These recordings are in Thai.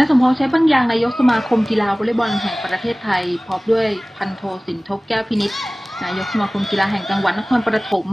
นายสมพงษ์ใช้บางอย่างนายกสมาคมกีฬาวอลเลย์บอลแห่งประเทศไทย พร้อมด้วยพันโทสินทบแก้วพินิษนายกสมาคมกีฬาแห่งจังหวัดนครปฐม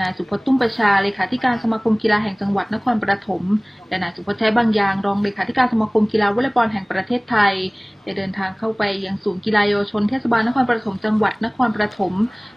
นายสุพจน์ตุ้มประชาเลขาธิการสมาคมกีฬาแห่งจังหวัดนครปฐม และนายสุพจน์ใช้บางอย่างรองเลขาธิการสมาคมกีฬาวอลเลย์บอลแห่งประเทศไทยได้เดินทางเข้าไปยังศูนย์กีฬาเยาวชนเทศบาลนครปฐมจังหวัดนครปฐม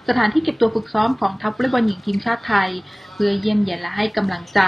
สถานที่เก็บตัวฝึกซ้อมของทัพวอลเลย์บอลหญิงทีมชาติไทย เพื่อเยี่ยมเยียนและให้กำลังใจ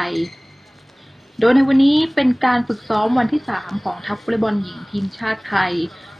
โดยในวันนี้เป็นการฝึกซ้อมวันที่ 3 ของทัพวอลเลย์บอลหญิงทีมชาติไทย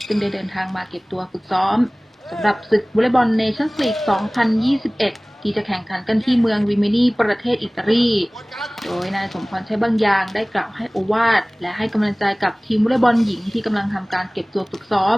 ซึ่งได้เดินทางมาเก็บตัวฝึกซ้อมสำหรับศึกวอลเลย์บอลเนชั่นสลีก 2021 ที่จะแข่งขันกันที่เมืองวิมินีประเทศอิตาลี โดยนายสมพรใช้บางอย่างได้กล่าวให้โอวาทและให้กำลังใจกับทีมวอลเลย์บอลหญิงที่กำลังทำการเก็บตัวฝึกซ้อม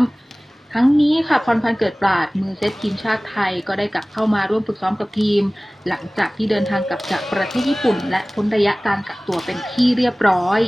ทั้งนี้ค่ะพรพันธ์เกิดปราดมือเซตทีมชาติไทยก็ได้กลับเข้ามาร่วมฝึกซ้อมกับทีม หลังจากที่เดินทางกลับจากประเทศญี่ปุ่น และพ้นระยะการกักตัวเป็นที่เรียบร้อย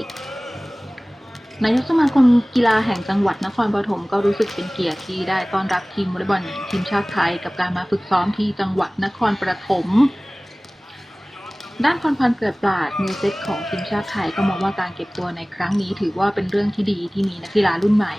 นายกสมาคมกีฬาแห่งจังหวัดนครปฐมก็รู้สึกเป็นเกียรติที่ได้ต้อนรับทีมวอลเลย์บอลหญิงทีมชาติไทย กับการมาฝึกซ้อมที่จังหวัดนครปฐม ด้านพรพันธ์เกิดปราดมือเซตของทีมชาติไทยก็มองว่าการเก็บตัวในครั้งนี้ ถือว่าเป็นเรื่องที่ดีที่มีนักกีฬารุ่นใหม่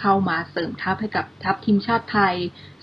เข้ามาเสริมทัพให้กับทัพทีมชาติไทย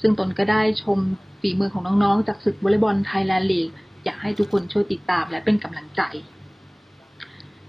ซึ่งตนก็ได้ชมฝีมือของน้องๆ จากศึกวอลเลย์บอลไทยแลนด์ลีกอยากให้ทุกคนช่วยติดตามและเป็นกำลังใจ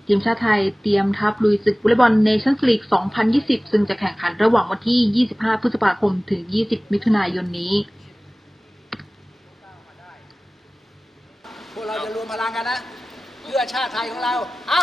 ทีมชาติไทยเตรียมทัพลุยศึกวอลเลย์บอลเนชั่นส์ลีก 2020 ซึ่งจะแข่งขันระหว่างวันที่ 25 พฤษภาคม ถึง 20 มิถุนายนนี้ พวกเราจะรวมพลังกันนะ เพื่อชาติไทยของเรา เอ้า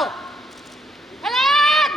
พลัง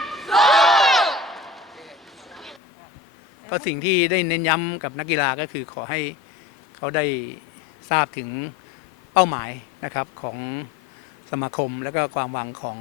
ก็สิ่งที่ได้เน้นย้ำกับนักกีฬาก็คือขอให้เขาได้ทราบถึงเป้าหมายนะครับของสมาคมและก็ความหวังของ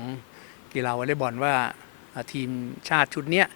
กีฬาวอลเลย์บอลว่าอ่าทีมชาติชุดเนี้ย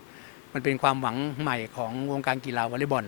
มันเป็นความหวังใหม่ของวงการกีฬาวอลเลย์บอล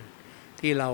ที่เรา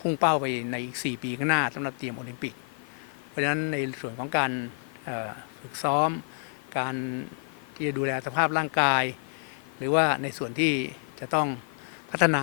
พุ่งเป้าไปในอีก 4 ปีข้างหน้าสำหรับเตรียมโอลิมปิกเพ ราะฉะนั้นในส่วนของการฝึกซ้อม การที่จะดูแลสภาพร่างกาย หรือว่าในส่วนที่จะต้องพัฒนา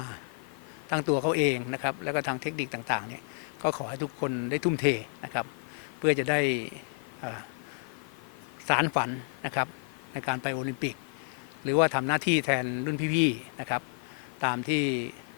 ทั้งตัวเขาเองนะครับ แล้วก็ทางเทคนิคต่างๆเนี่ยก็ขอให้ทุกคนได้ทุ่มเทนะครับ เพื่อจะได้สารฝันนะครับในการไปโอลิมปิก หรือว่าทำหน้าที่แทนรุ่นพี่ๆนะครับ ตามที่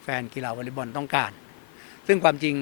แฟนกีฬาวอลเลย์บอลต้องการ ซึ่งความจริง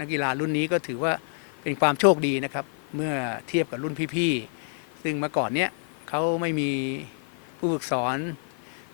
นักกีฬารุ่นนี้ก็ถือว่า เป็นความโชคดีนะครับ เมื่อเทียบกับรุ่นพี่ๆ ซึ่งเมื่อก่อนเนี้ยเขาไม่มีผู้ฝึกสอน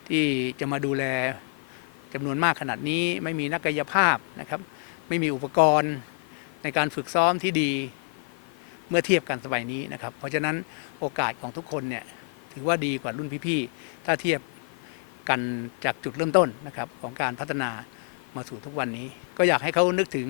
ที่จะมาดูแลจำนวนมากขนาดนี้ ไม่มีนักกายภาพนะครับ ไม่มีอุปกรณ์ในการฝึกซ้อมที่ดีเมื่อเทียบกันสมัยนี้นะครับ เพราะฉะนั้นโอกาสของทุกคนเนี่ยถือว่าดีกว่ารุ่นพี่ๆ ถ้าเทียบกันจากจุดเริ่มต้นนะครับของการพัฒนามาสู่ทุกวันนี้ ก็อยากให้เขานึกถึง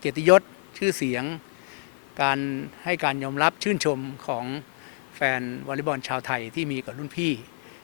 เกียรติยศชื่อเสียง การให้การยอมรับชื่นชมของแฟนวอลเลย์บอลชาวไทยที่มีกับรุ่นพี่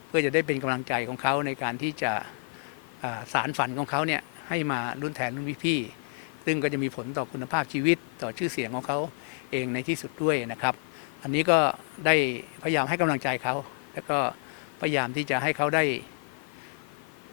เพื่อจะได้เป็นกำลังใจของเขาในการที่จะสารฝันของเขาเนี่ยให้มารุ่นแทนรุ่นพี่ซึ่งก็จะมีผลต่อคุณภาพชีวิตต่อชื่อเสียงของเขาเองในที่สุดด้วยนะครับ อันนี้ก็ได้พยายามให้กำลังใจเขา แล้วก็พยายามที่จะให้เขาได้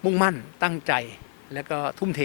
มุ่งมั่นตั้งใจแล้วก็ทุ่มเท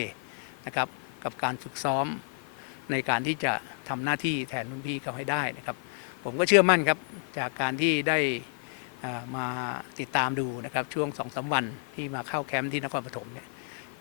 นะครับกับการฝึกซ้อม ในการที่จะทำหน้าที่แทนรุ่นพี่เขาให้ได้นะครับ ผมก็เชื่อมั่นครับจากการที่ได้มาติดตามดูนะครับช่วงสองสาวันที่มาเข้าแคมป์ที่นครปฐมเนี่ย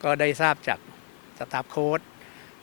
ก็ได้ทราบจากสตาฟโค้ด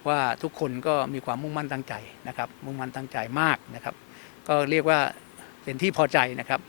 ว่าทุกคนก็มีความมุ่งมั่นตั้งใจนะครับ มุ่งมั่นตั้งใจมากนะครับ ก็เรียกว่าเป็นที่พอใจนะครับ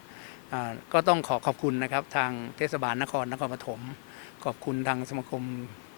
ก็ต้องขอขอบคุณนะครับ ทางเทศบาลนครนครปฐมขอบคุณทางสมาคม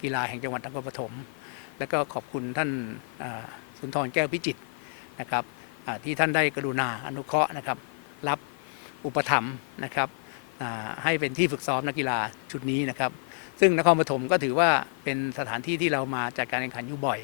กีฬาแห่งจังหวัดนครปฐม แล้วก็ขอบคุณท่านสุนทรแก้วพิจิตนะครับที่ท่านได้กรุณาอนุเคราะห์นะครับรับอุปถัมภ์นะครับให้เป็นที่ฝึกซ้อมนักกีฬาชุดนี้นะครับ ซึ่งนครปฐมก็ถือว่าเป็นสถานที่ที่เรามาจัดการแข่งขันอยู่บ่อย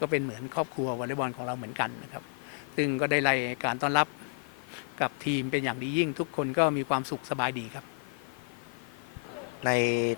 ก็เป็นเหมือนครอบครัววอลเลย์บอลของเราเหมือนกันนะครับ ซึ่งก็ได้รายการต้อนรับกับทีมเป็นอย่างดียิ่ง ทุกคนก็มีความสุขสบายดีครับ ใน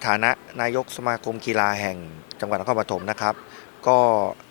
ฐานะนายกสมาคมกีฬาแห่งจังหวัดนครปฐมนะครับ ก็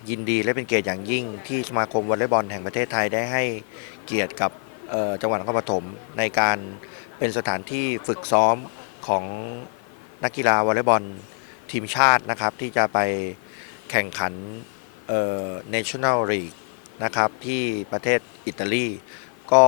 ยินดีและเป็นเกียรติอย่างยิ่งที่สมาคมวอลเลย์บอลแห่งประเทศไทยได้ให้เกียรติกับจังหวัดนครปฐมในการเป็นสถานที่ฝึกซ้อมของนักกีฬาวอลเลย์บอลทีมชาตินะครับ ที่จะไปแข่งขันเอ่อ National League นะครับที่ประเทศอิตาลีก็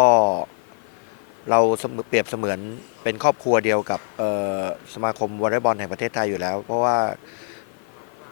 เราเสมือนเปรียบเสมือนเป็นครอบครัวเดียวกับเอ่อสมาคมวอลเลย์บอลแห่งประเทศไทยอยู่แล้ว เพราะว่า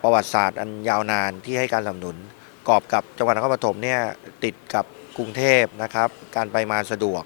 ประวัติศาสตร์อันยาวนานที่ให้การสนับสนุน กอบกับจังหวัดนครปฐมเนี่ยติดกับกรุงเทพนะครับ การไปมาสะดวก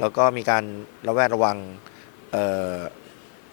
แล้วก็มีการระแวดระวัง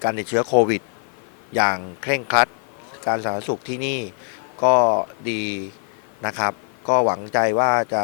การติดเชื้อโควิด อย่างเคร่งครัด การสาธารณสุขที่นี่ก็ดีนะครับ ก็หวังใจว่าจะ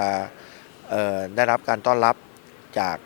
ได้รับการต้อนรับจาก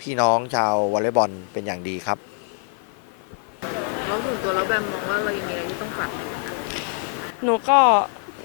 พี่น้องชาววอลเลย์บอลเป็นอย่างดีครับ แล้วส่วนตัวแล้วแบมมองว่าเรายังมีอะไรที่ต้องปรับหนูก็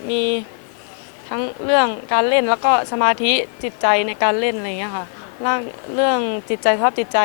มีทั้งเรื่องการเล่นแล้วก็สมาธิจิตใจในการเล่นอะไรอย่างเงี้ยค่ะร่างเรื่องจิตใจสภาพจิตใจ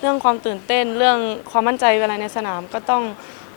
เรื่องความตื่นเต้น เรื่องความมั่นใจเวลาในสนามก็ต้อง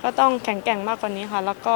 ก็ต้องแข็งแกร่งมากกว่านี้ค่ะ แล้วก็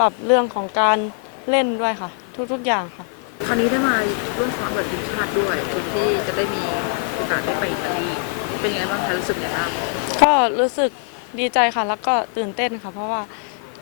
ปรับเรื่องของการเล่นด้วยค่ะ ทุกๆอย่างค่ะคราวนี้ได้มาร่วมซ้อมกับทีมชาติด้วยทุกที่จะได้มีโอกาสได้ไปอิตาลีเป็นยังไงบ้างคะรู้สึกยังไงบ้างก็รู้สึก ดีใจค่ะ แล้วก็ตื่นเต้นค่ะ เพราะว่า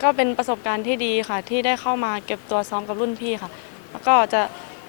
ก็เป็นประสบการณ์ที่ดีค่ะ ที่ได้เข้ามาเก็บตัวซ้อมกับรุ่นพี่ค่ะ แล้วก็จะ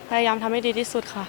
พยายามทำให้ดีที่สุดค่ะ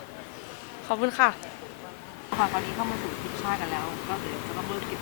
ขอบคุณค่ะ ค่ะตอนนี้เข้ามาสู่ทีมชาติกันแล้ว ก็เดี๋ยวจะต้องเริ่มเก็บ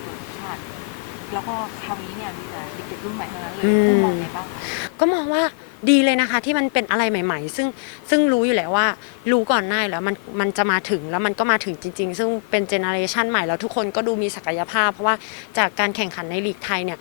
แล้วก็คราวนี้เนี่ยมีแต่เด็กๆรุ่นใหม่ทั้งนั้นเลยอืมคุณมองไงบ้างคะก็มองว่าดีเลยนะคะที่มันเป็นอะไรใหม่ ๆ ซึ่งซึ่งรู้อยู่แล้วว่า รู้ก่อนหน้าอยู่แล้วมันมันจะมาถึงแล้วมันก็มาถึงจริง ๆ ซึ่งเป็นเจเนอเรชันใหม่แล้วทุกคนก็ดูมีศักยภาพ เพราะว่าจากการแข่งขันในลีกไทยเนี่ย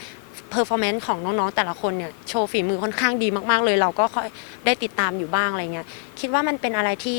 เพอร์ฟอร์แมนซ์ของน้องๆแต่ละคนเนี่ยโชว์ฝีมือค่อนข้างดีมากๆเลย เราก็ค่อยได้ติดตามอยู่บ้างอะไรเงี้ยคิดว่ามันเป็นอะไรที่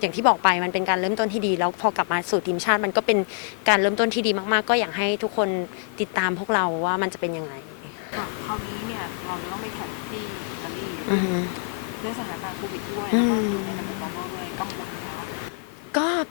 อย่างที่บอกไปมันเป็นการเริ่มต้นที่ดี แล้วพอกลับมาสู่ทีมชาติมันก็เป็นการเริ่มต้นที่ดีมากๆ ก็อยากให้ทุกคนติดตามพวกเราว่ามันจะเป็นยังไงค่ะคราวนี้เนี่ยเราจะต้องไปแข่งที่อิตาลีอือฮึ ด้วยสถานการณ์โควิดด้วยอืแล้วมก็อยู่ในระบบบับเบิ้ลด้วยกังวลนะคะก็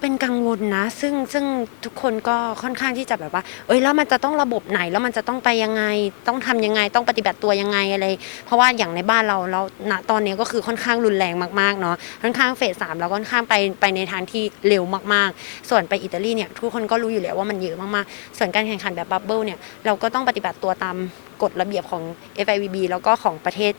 เป็นกังวลนะ ซึ่งซึ่งทุกคนก็ค่อนข้างที่จะแบบว่า เอ้ยแล้วมันจะต้องระบบไหนแล้วมันจะต้องไปยังไง ต้องทำยังไงต้องปฏิบัติตัวยังไงอะไร เพราะว่าอย่างในบ้านเราเราณตอนนี้ก็คือค่อนข้างรุนแรงมากๆเนาะค่อนข้างเฟสสามแล้วค่อนข้างไปไปในทางที่เร็วมากๆ ส่วนไปอิตาลีเนี่ยทุกคนก็รู้อยู่แล้วว่ามันเยอะมากๆ ส่วนการแข่งขันแบบบับเบิลเนี่ยเราก็ต้องปฏิบัติตัวตามกฎระเบียบของ FIVB แล้วก็ของประเทศ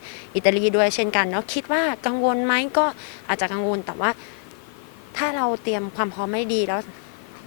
อิตาลีด้วยเช่นกันเนาะคิดว่ากังวลไหมก็อาจจะกังวลแต่ว่า ถ้าเราเตรียมความพร้อมไม่ดีแล้ว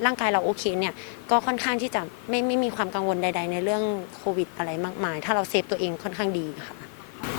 ร่างกายเราโอเคเนี่ยก็ค่อนข้างที่จะไม่ไม่มีความกังวลใด ๆ ในเรื่องโควิดอะไรมากมาย ถ้าเราเซฟตัวเองค่อนข้างดีค่ะ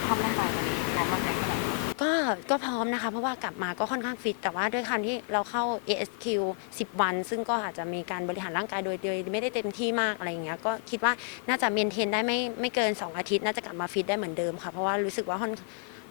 ทำร่างกายตอนนี้พร้อมมากแค่ไหนคะก็ก็พร้อมนะคะ เพราะว่ากลับมาก็ค่อนข้างฟิตแต่ว่าด้วยคันที่เราเข้า ASQ 10 วัน ซึ่งก็อาจจะมีการบริหารร่างกายโดยโดยไม่ได้เต็มที่มากอะไรอย่างเงี้ยก็คิดว่าน่าจะเมนเทนได้ไม่ไม่เกิน 2 อาทิตย์ น่าจะกลับมาฟิตได้เหมือนเดิมค่ะ เพราะว่ารู้สึกว่าค่อน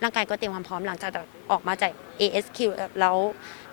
ร่างกายก็เตรียมความพร้อมหลังจากออกมาจาก ASQ แล้ว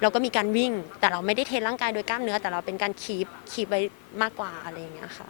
เราก็มีการวิ่ง แต่เราไม่ได้เทรนร่างกายโดยกล้ามเนื้อ แต่เราเป็นการคีบคีบไว้มากกว่าอะไรอย่างเงี้ยค่ะ